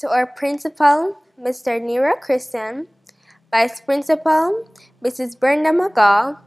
to our principal, Mr. Nero Christian, Vice Principal, Mrs. Brenda McGaw,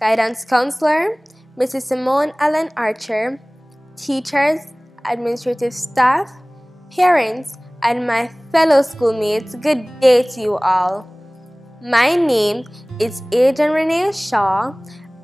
Guidance Counselor, Mrs. Simone Allen Archer, teachers, administrative staff, parents, and my fellow schoolmates, good day to you all. My name is Adrienne Renae Shaw,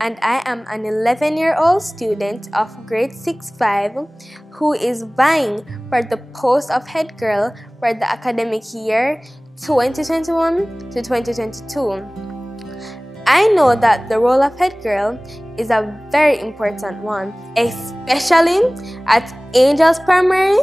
and I am an 11 year old student of grade 6 5 who is vying for the post of head girl for the academic year 2021 to 2022. I know that the role of head girl is a very important one, especially at Angels Primary,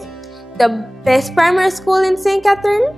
the best primary school in St. Catherine.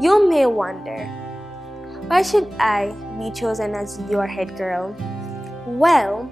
You may wonder, why should I be chosen as your head girl? Well,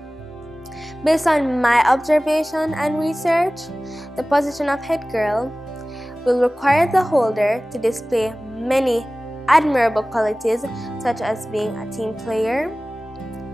based on my observation and research, the position of head girl will require the holder to display many admirable qualities such as being a team player,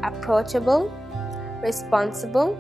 approachable, responsible,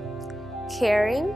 caring,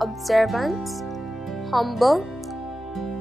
observant, humble,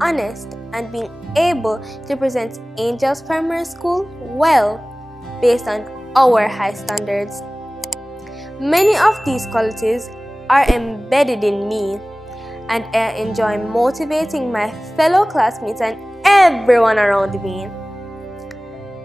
honest, and being able to present Angels Primary School well based on our high standards. Many of these qualities are embedded in me and I enjoy motivating my fellow classmates and everyone around me.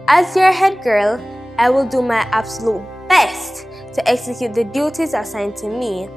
As your head girl, I will do my absolute best to execute the duties assigned to me.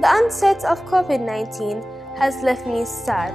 The onset of COVID 19 has left me sad.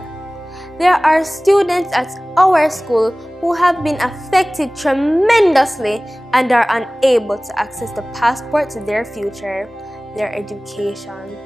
There are students at our school who have been affected tremendously and are unable to access the passport to their future, their education.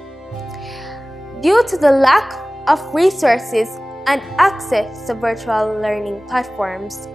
Due to the lack of resources and access to virtual learning platforms,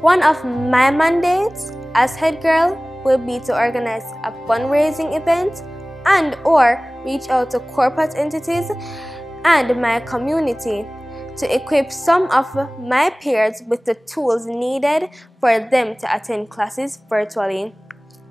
one of my mandates as head girl will be to organize a fundraising event and or reach out to corporate entities and my community to equip some of my peers with the tools needed for them to attend classes virtually.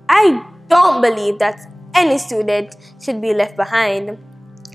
I don't believe that any student should be left behind.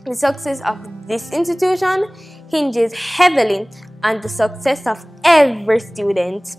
The success of this institution hinges heavily on the success of every student.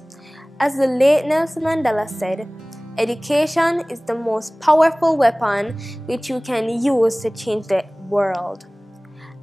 As the late Nelson Mandela said, education is the most powerful weapon which you can use to change the world.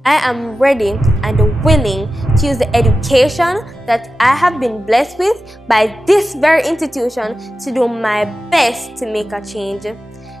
I am ready and willing to use the education that I have been blessed with by this very institution to do my best to make a change.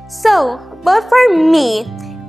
So, but for me,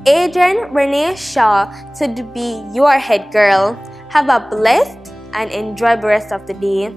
Adrienne Renae Shaw to be your head girl. Have a blessed and enjoy the rest of the day.